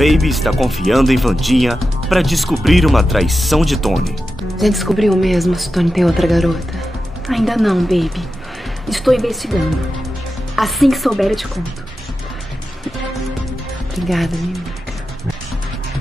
Baby está confiando em Vandinha para descobrir uma traição de Tony. Já descobriu mesmo se Tony tem outra garota? Ainda não, baby. Estou investigando. Assim que souber, eu te conto. Obrigada, Mimi.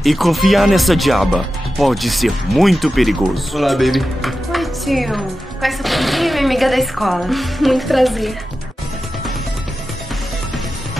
E confiar nessa diaba pode ser muito perigoso. Olá, baby. Oi, tio. Conhece a Vandinha, minha amiga da escola. Muito prazer.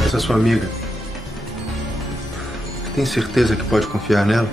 Essa é sua amiga. Tem certeza que pode confiar nela?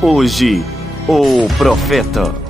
Hoje, o Profeta.